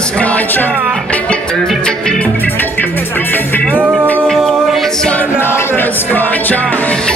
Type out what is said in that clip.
Scotcher. Oh, it's another Scotcher.